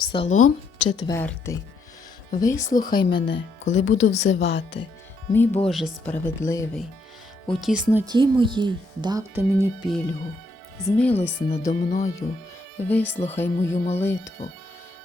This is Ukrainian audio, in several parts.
Псалом 4. Вислухай мене, коли буду взивати, мій Боже справедливий. У тісноті моїй дав ти мені пільгу, змилуйся надо мною, вислухай мою молитву.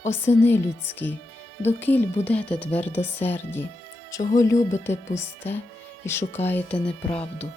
О сини людські, докіль будете твердосерді, чого любите пусте і шукаєте неправду.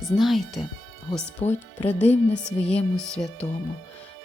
Знайте, Господь придивне своєму святому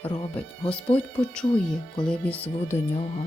робить, Господь почує, коли візву до нього.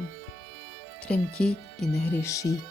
Тремтіть і не грішіть,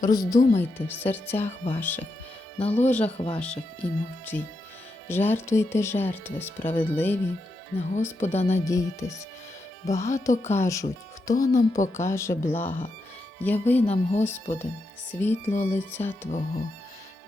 роздумайте в серцях ваших, на ложах ваших і мовчіть. Жертвуйте жертви справедливі, на Господа надійтесь. Багато кажуть, хто нам покаже блага. Яви нам, Господи, світло лиця Твого.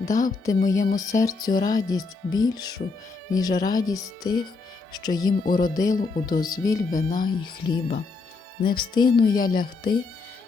Дав ти моєму серцю радість більшу, ніж радість тих, що їм уродило у дозвіль вина і хліба. Не встигну я лягти,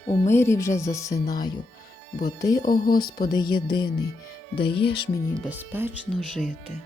у мирі вже засинаю, бо Ти, о Господи, єдиний, даєш мені безпечно жити.